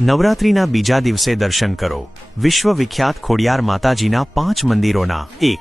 નવરાત્રિના બીજા દિવસે દર્શન કરો. વિશ્વવિખ્યાત ખોડિયાર માતાજીના પાંચ મંદિરોના એક,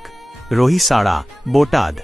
રોહિસાળા, બોટાદ.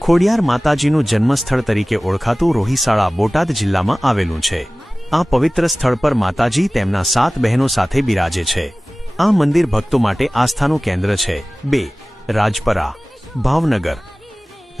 ખોડિયાર માતાજીનું જન્મસ્થળ તરીકે ઓળખાતું રોહિસાળા બોટાદ જિલ્લામાં આવેલું છે. આ પવિત્ર સ્થળ પર માતાજી તેમના સાત બહેનો સાથે બિરાજે છે. આ મંદિર ભક્તો માટે આસ્થાનું કેન્દ્ર છે. બે, રાજપરા, ભાવનગર.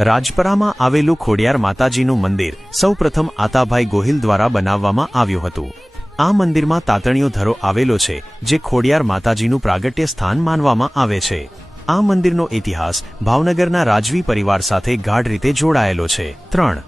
રાજપરામાં આવેલું ખોડિયાર માતાજીનું મંદિર સૌપ્રથમ આતાભાઈ ગોહિલ દ્વારા બનાવવામાં આવ્યું હતું. આ મંદિરમાં તાતણીયો ધરો આવેલો છે, જે ખોડિયાર માતાજીનું પ્રાગટ્ય સ્થાન માનવામાં આવે છે. આ મંદિરનો ઇતિહાસ ભાવનગરના રાજવી પરિવાર સાથે ગાઢ રીતે જોડાયેલો છે. ત્રણ.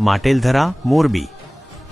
માટેલધરા, મોરબી.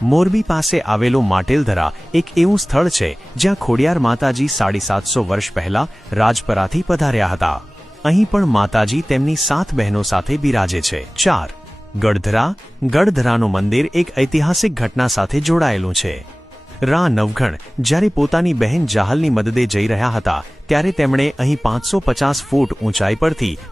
મોરબી પાસે આવેલો માટેલધરા એક એવું સ્થળ છે, જ્યાં ખોડિયાર માતાજી સાડી સાતસો વર્ષ પહેલા રાજપરાથી પધાર્યા હતા. અહીં પણ માતાજી તેમની સાત બહેનો સાથે બિરાજે છે. ચાર. ગઢધરા. ગઢધરાનું મંદિર એક ઐતિહાસિક ઘટના સાથે જોડાયેલું છે. રા નવઘણ જ્યારે પોતાની બહેન જાહલની મદદે જઈ રહ્યા હતા, ત્યારે તેમણે અહીં પાંચસો પચાસ ફૂટ ઊંચાઈ પરથી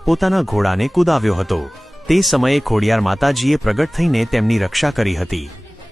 પોતાના ઘોડાને કુદાવ્યો હતો. તે સમયે ખોડિયાર માતાજીએ પ્રગટ થઈને તેમની રક્ષા કરી હતી.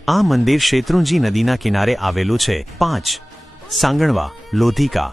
આ મંદિર શેત્રુંજી નદીના કિનારે આવેલું છે. પાંચ. સાંગણવા, લોધિકા.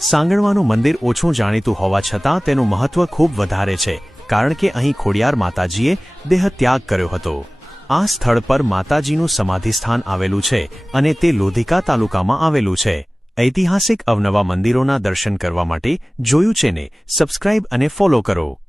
સાંગણવાનું મંદિર ઓછું જાણીતું હોવા છતાં તેનું મહત્વ ખૂબ વધારે છે, કારણ કે અહીં ખોડિયાર માતાજીએ દેહ ત્યાગ કર્યો હતો. આ સ્થળ પર માતાજીનું સમાધિસ્થાન આવેલું છે અને તે લોધિકા તાલુકામાં આવેલું છે. ઐતિહાસિક અવનવા મંદિરોના દર્શન કરવા માટે જોયું છે ને સબસ્ક્રાઇબ અને ફોલો કરો.